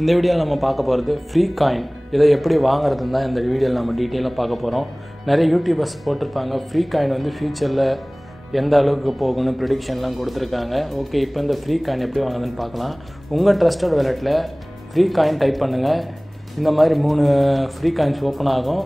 இந்த வீடியோவில் நம்ம பார்க்க போகிறது ஃப்ரீ காயின் இதை எப்படி வாங்குறதுன்னு தான் இந்த வீடியோவில் நம்ம டீட்டெயிலாக பார்க்க போகிறோம் நிறைய யூடியூபர்ஸ் போட்டிருப்பாங்க. ஃப்ரீ காயின் வந்து ஃப்யூச்சரில் எந்த அளவுக்கு போகணும் ப்ரிடிக்ஷன்லாம் கொடுத்துருக்காங்க. ஓகே இப்போ இந்த ஃப்ரீ காயின் எப்படி வாங்குதுன்னு பார்க்கலாம். உங்கள் ட்ரஸ்டட் வேலெட்டில் ஃப்ரீ காயின் டைப் பண்ணுங்கள் இந்த மாதிரி மூணு ஃப்ரீ காயின்ஸ் ஓப்பன் ஆகும்.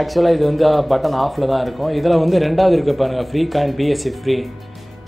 ஆக்சுவலாக இது வந்து பட்டன் ஆஃபில் தான் இருக்கும். இதில் வந்து ரெண்டாவது இருக்க பாருங்கள் ஃப்ரீ காயின் பிஎஸ்சி ஃப்ரீ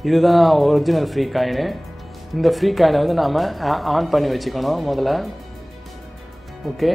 இதுதான் ஒரிஜினல் ஃப்ரீ காயினு இந்த ஃப்ரீ காயினை வந்து நாம் ஆன் பண்ணி வச்சுக்கணும் முதல்ல. ஓகே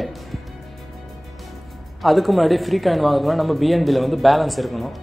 அதுக்கு முன்னாடி ஃப்ரீ காயின் வாங்குறதுனா நம்ம பிஎன்பியில் வந்து பேலன்ஸ் இருக்கணும்.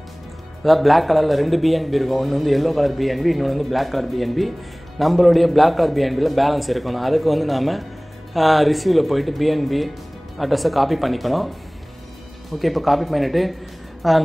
அதாவது பிளாக் கலரில் ரெண்டு பிஎன்பி இருக்கும். ஒன்று வந்து எல்லோ கலர் பிஎன்பி இன்னொன்று வந்து பிளாக் கலர் பிஎன்பி நம்மளுடைய பிளாக் கலர் பிஎன்பியில் பேலன்ஸ் இருக்கணும். அதுக்கு வந்து நாம் ரிசீவில் போயிட்டு பிஎன்பி அட்ரஸை காப்பி பண்ணிக்கணும். ஓகே இப்போ காப்பி பண்ணிவிட்டு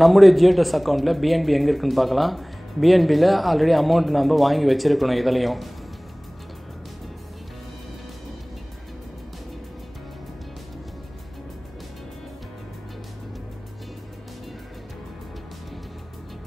நம்முடைய ஜியோடெஸ் அக்கௌண்ட்டில் பிஎன்பி எங்கே இருக்குன்னு பார்க்கலாம். பிஎன்பியில் ஆல்ரெடி அமௌண்ட் நம்ம வாங்கி வச்சுருக்கணும் இதுலேயும்.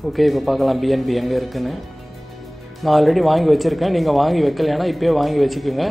ஓகே இப்போ பார்க்கலாம் பிஎன்பி எங்கே இருக்குன்னு. நான் ஆல்ரெடி வாங்கி வச்சுருக்கேன். நீங்கள் வாங்கி வைக்கலைன்னா இப்போயே வாங்கி வச்சுக்கோங்க.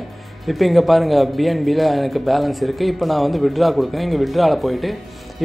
இப்போ இங்கே பாருங்கள் பிஎன்பியில் எனக்கு பேலன்ஸ் இருக்குது இப்போ நான் வந்து விட்ரா கொடுக்குறேன். இங்கே விட்ராவில் போயிட்டு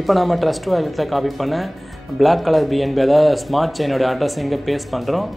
இப்போ நம்ம ட்ரஸ்ட் வேலெட்டில் காப்பி பண்ண பிளாக் கலர் பிஎன்பி அதாவது ஸ்மார்ட் செயினோட அட்ரஸ் இங்கே பேஸ்ட் பண்ணுறோம்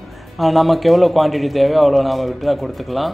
நமக்கு எவ்வளோ குவான்டிட்டி தேவையோ அவ்வளோ நம்ம விட்ரா கொடுத்துக்கலாம்.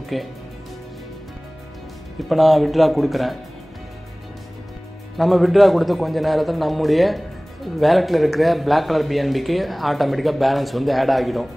ஓகே இப்போ நான் விட்ரா கொடுக்குறேன். நம்ம விட்ரா கொடுத்து கொஞ்சம் நேரத்தில் நம்முடைய வேலெட்டில் இருக்கிற பிளாக் கலர் பிஎன்பிக்கு ஆட்டோமேட்டிக்காக பேலன்ஸ் வந்து ஆட் ஆகிடும்.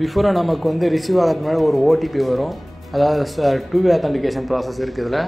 பிஃபோராக நமக்கு வந்து ரிசீவ் ஆகிறது முன்னாடி ஒரு ஓடிபி வரும். அதாவது டூ வே அத்தன்டிகேஷன் ப்ராசஸ் இருக்குதுல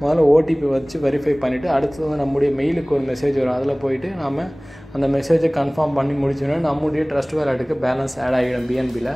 முதல்ல ஓடிபி வச்சு வெரிஃபை பண்ணிவிட்டு அடுத்தது வந்து நம்முடைய மெயிலுக்கு ஒரு மெசேஜ் வரும். அதில் போயிட்டு நம்ம அந்த மெசேஜை கன்ஃபார்ம் பண்ணி முடிச்சோன்னா நம்முடைய ட்ரஸ்ட் வேலெட்டுக்கு பேலன்ஸ் ஆட் ஆகிடும் பிஎன்பியில்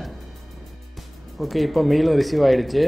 ஓகே இப்போ மெயிலும் ரிசீவ் ஆகிடுச்சு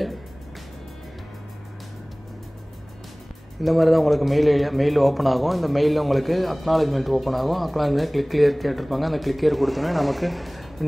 இந்த மாதிரி தான் உங்களுக்கு மெயில் மெயில் ஓப்பன் ஆகும். இந்த மெயிலில் உங்களுக்கு அக்னாலஜ்மெண்ட் ஓப்பன் ஆகும். அக்னாலஜ்மெண்ட் கிளிக் கிளியர் கேட்டிருப்பாங்க. அந்த கிளிக் கிளியர் கொடுத்தோன்னே நமக்கு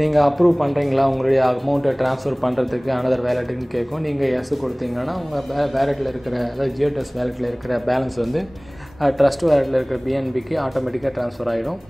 நீங்கள் அப்ரூவ் பண்ணுறீங்களா உங்களுடைய அமௌண்ட்டை ட்ரான்ஸ்ஃபர் பண்ணுறதுக்கு அனதர் வேலெட்டுன்னு கேட்கும். நீங்கள் எஸ் கொடுத்தீங்கன்னா உங்கள் வே வேலெட்டில் இருக்கிற அதாவது ஜியோடெஸ் வேலெட்டில் இருக்கிற பேலன்ஸ் வந்து ட்ரஸ்ட் வேலெட்டில் இருக்கிற பிஎன்பிக்கு ஆட்டோமேட்டிக்காக ட்ரான்ஸ்ஃபர் ஆகிடும்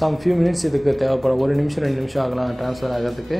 சம் ஃபியூ மினிட்ஸ் இதுக்கு தேவைப்படும். ஒரு நிமிஷம் ரெண்டு நிமிஷம் ஆகலாம். ட்ரான்ஸ்ஃபர் ஆகிறதுக்கு.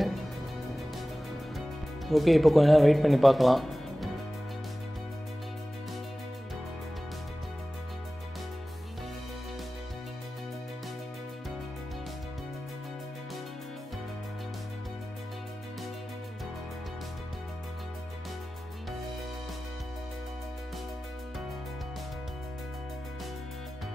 ஓகே இப்போ கொஞ்ச நேரம் வெயிட் பண்ணி பார்க்கலாம்.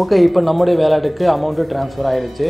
ஓகே இப்போ நம்முடைய வேலெட்டுக்கு அமௌண்ட்டு ட்ரான்ஸ்ஃபர் ஆகிடுச்சு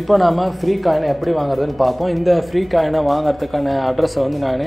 இப்போ நாம் ஃப்ரீ காயினை எப்படி வாங்குறதுன்னு பார்ப்போம். இந்த ஃப்ரீ காயினை வாங்குறதுக்கான அட்ரஸை வந்து நான்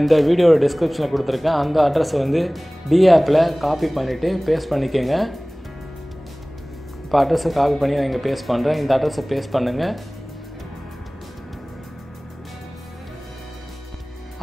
இந்த வீடியோட டிஸ்கிரிப்ஷனில் கொடுத்துருக்கேன். அந்த அட்ரஸை வந்து டி ஆப்பில் காப்பி பண்ணிவிட்டு பேஸ்ட் பண்ணிக்கோங்க. இப்போ அட்ரஸை காப்பி பண்ணி நான் இங்கே பேஸ்ட் பண்ணுறேன் இந்த அட்ரஸை பேஸ்ட் பண்ணுங்கள்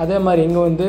அதே மாதிரி இங்கே வந்து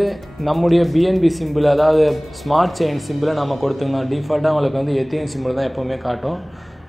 நம்முடைய பிஎன்பி சிம்பிள் அதாவது ஸ்மார்ட் செயின் சிம்பிளை நம்ம கொடுத்துக்கணும். டிஃபால்ட்டாக உங்களுக்கு வந்து எத்தியன் சிம்பிள் தான் எப்போவுமே காட்டும்.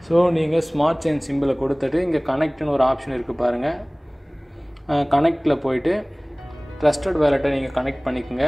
ஸோ நீங்கள் ஸ்மார்ட் செயின் சிம்பிளை கொடுத்துட்டு இங்கே கனெக்ட்னு ஒரு ஆப்ஷன் இருக்குது பாருங்கள் கனெக்டில் போயிட்டு ட்ரஸ்டட் வேலெட்டை நீங்கள் கனெக்ட் பண்ணிக்கோங்க.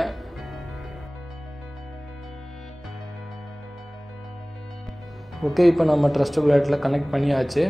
ஓகே இப்போ நம்ம ட்ரஸ்ட் வேலெட்டில் கனெக்ட் பண்ணியாச்சு.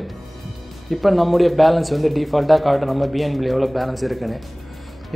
இப்போ நம்முடைய பேலன்ஸ் வந்து டிஃபால்ட்டாக காட்டும். நம்ம பிஎன்பியில் எவ்வளோ பேலன்ஸ் இருக்குன்னு.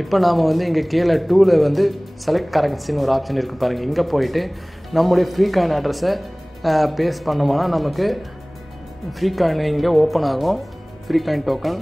இப்போ நாம் வந்து இங்கே கீழே டூவில் வந்து செலக்ட் கரன்சின்னு ஒரு ஆப்ஷன் இருக்குது பாருங்கள் இங்கே போயிட்டு நம்முடைய ஃப்ரீ காயின் அட்ரஸை பேஸ் பண்ணோம்னா நமக்கு ஃப்ரீ காயின் இங்கே ஓப்பன் ஆகும். ஃப்ரீ காயின் டோக்கன்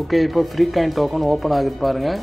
ஓகே இப்போ ஃப்ரீ காயின் டோக்கன் ஓப்பன் ஆகுது பாருங்கள்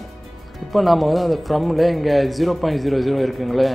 இப்போ நாம் வந்து அந்த ஃப்ரம்மில் இங்கே ஜீரோ பாயிண்ட் ஜீரோ ஜீரோ இருக்குங்களே.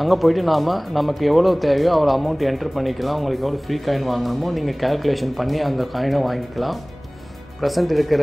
அங்கே போயிட்டு நாம் நமக்கு எவ்வளோ தேவையோ அவ்வளோ அமௌண்ட் என்ட்ரு பண்ணிக்கலாம். உங்களுக்கு எவ்வளோ ஃப்ரீ காயின் வாங்கணுமோ நீங்கள் கேல்குலேஷன் பண்ணி அந்த காயினை வாங்கிக்கலாம். ப்ரெசென்ட் இருக்கிற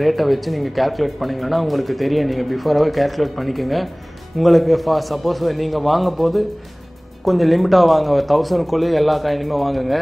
ரேட்டை வச்சு நீங்கள் கேல்குலேட் பண்ணிங்கன்னா உங்களுக்கு தெரியும். நீங்கள் பிஃபோராகவே கேல்குலேட் பண்ணிக்கோங்க. உங்களுக்கு ஃபா சப்போஸ் நீங்கள் வாங்க போது கொஞ்சம் லிமிட்டாக வாங்க. தௌசண்ட்குள்ளே எல்லா காயினுமே வாங்குங்க.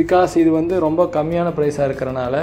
பிகாஸ் இது வந்து ரொம்ப கம்மியான ப்ரைஸாக இருக்கிறனால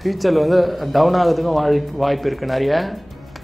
ஃப்யூச்சரில் வந்து டவுன் ஆகிறதுக்கும் வாய்ப்பு வாய்ப்பு இருக்குது நிறைய.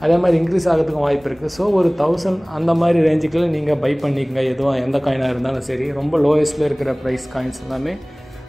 அதே மாதிரி இன்க்ரீஸ் ஆகிறதுக்கும் வாய்ப்பு இருக்குது ஸோ ஒரு தௌசண்ட் அந்த மாதிரி ரேஞ்சுக்குள்ளே நீங்கள் பை பண்ணிக்கங்க. எதுவும் எந்த காயினாக இருந்தாலும் சரி. ரொம்ப லோயஸ்ட்டில் இருக்கிற ப்ரைஸ் காயின்ஸ் எல்லாமே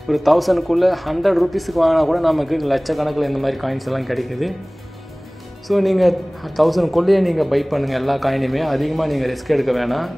ஒரு தௌசண்ட்குள்ளே ஹண்ட்ரட் ருபீஸுக்கு வாங்கினா கூட நமக்கு லட்சக்கணக்கில் இந்த மாதிரி காயின்ஸ் எல்லாம் கிடைக்குது. ஸோ நீங்கள் தௌசண்ட்குள்ளேயே நீங்கள் பை பண்ணுங்கள் எல்லா காயினுமே அதிகமாக நீங்கள் ரிஸ்க் எடுக்க வேணாம்.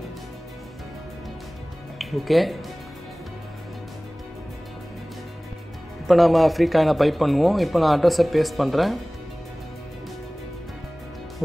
ஓகே இப்போ நம்ம ஃப்ரீ காயினை பை பண்ணுவோம். இப்போ நான் அட்ரஸை பேஸ்ட் பண்ணுறேன்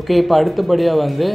ஓகே இப்போ அடுத்தபடியாக வந்து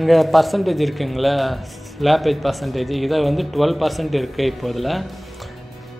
இங்கே பர்சன்டேஜ் இருக்குங்களே லேப்பேஜ் பர்சன்டேஜ் இதை வந்து டுவெல் பர்சன்ட் இருக்குது இப்போ இதில்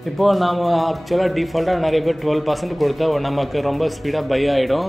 இப்போது நாம் ஆக்சுவலாக டிஃபால்ட்டாக நிறைய பேர் டுவெல் பர்சன்ட் கொடுத்தா நமக்கு ரொம்ப ஸ்பீடாக பை ஆகிடும்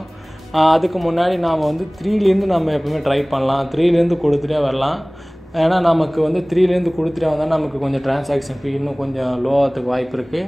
அதுக்கு முன்னாடி நாம் வந்து த்ரீலேருந்து நம்ம எப்பவுமே ட்ரை பண்ணலாம். த்ரீலேருந்து கொடுத்துட்டே வரலாம். ஏன்னா நமக்கு வந்து த்ரீலேருந்து கொடுத்துட்டே வந்தால் நமக்கு கொஞ்சம் டிரான்சாக்ஷன் ஃபீ இன்னும் கொஞ்சம் லோவாகிறதுக்கு வாய்ப்பு இருக்குது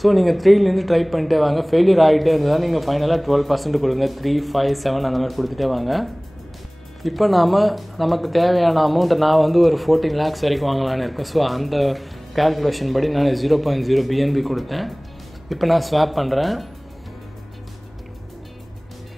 ஸோ நீங்கள் த்ரீலேருந்து ட்ரை பண்ணிட்டே வாங்க. ஃபெயிலியர் ஆகிட்டே இருந்தால் நீங்கள் ஃபைனலாக டுவெல் பர்சன்ட் கொடுங்க. த்ரீ ஃபைவ் செவன் அந்த மாதிரி கொடுத்துட்டே வாங்க. இப்போ நாம் நமக்கு தேவையான அமௌண்ட்டை நான் வந்து ஒரு ஃபோர்டீன் லேக்ஸ் வரைக்கும் வாங்கலான்னு இருக்கேன். ஸோ அந்த கேல்குலேஷன் படி நான் ஜீரோ பாயிண்ட் ஜீரோ பிஎன்பி கொடுத்தேன். இப்போ நான் ஸ்வாப் பண்ணுறேன்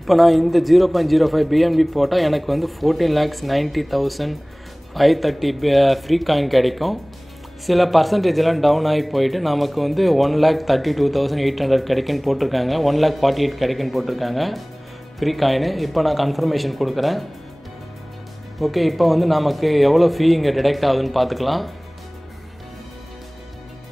இப்போ நான் இந்த zero point zero five BNB போட்டால் எனக்கு வந்து fourteen lakhs ninety thousand five thirty free coin கிடைக்கும். சில பர்சன்டேஜ்லாம் டவுன் ஆகி போயிட்டு நமக்கு வந்து one lakh thirty two thousand eight hundred கிடைக்குன்னு போட்டிருக்காங்க. ஒன் லேக் ஃபார்ட்டி எயிட் கிடைக்குன்னு போட்டிருக்காங்க. ஃப்ரீ காயின் இப்போ நான் கன்ஃபர்மேஷன் கொடுக்குறேன். ஓகே இப்போ வந்து நமக்கு எவ்வளோ ஃபீ இங்கே டிடெக்ட் ஆகுதுன்னு பார்த்துக்கலாம்.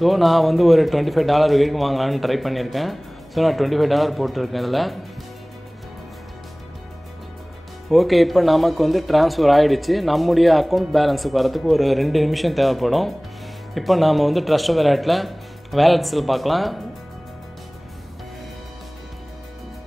ஸோ நான் வந்து ஒரு டுவெண்ட்டி ஃபைவ் டாலர் வரைக்கும் வாங்கலான்னு ட்ரை பண்ணியிருக்கேன். ஸோ நான் டுவெண்ட்டி ஃபைவ் டாலர் போட்டிருக்கேன் இதில். ஓகே இப்போ நமக்கு வந்து ட்ரான்ஸ்ஃபர் ஆகிடுச்சு நம்முடைய அக்கௌண்ட் பேலன்ஸுக்கு வரதுக்கு ஒரு ரெண்டு நிமிஷம் தேவைப்படும். இப்போ நாம் வந்து ட்ரஸ்ட் வேலட்டில் வேலட்ஸில் பார்க்கலாம்.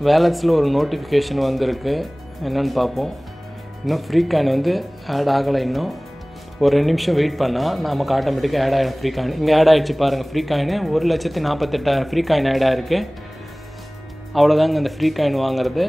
வேலட்ஸில் ஒரு நோட்டிஃபிகேஷன் வந்திருக்கு. என்னென்னு பார்ப்போம். இன்னும் ஃப்ரீ காயின் வந்து ஆட் ஆகலை இன்னும். ஒரு ரெண்டு நிமிஷம் வெயிட் பண்ணால் நமக்கு ஆட்டோமேட்டிக்காக ஆட் ஆகிடும் ஃப்ரீ காயின் இங்கே ஆட் ஆகிடுச்சு பாருங்கள் ஃப்ரீ காயின் ஒரு லட்சத்தி நாற்பத்தெட்டாயிரம் ஃப்ரீ காயின் ஆட் ஆகிருக்கு அவ்வளோதாங்க அந்த ஃப்ரீ காயின் வாங்குறது.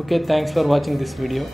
ஓகே தேங்க்ஸ் ஃபார் வாட்சிங் திஸ் வீடியோ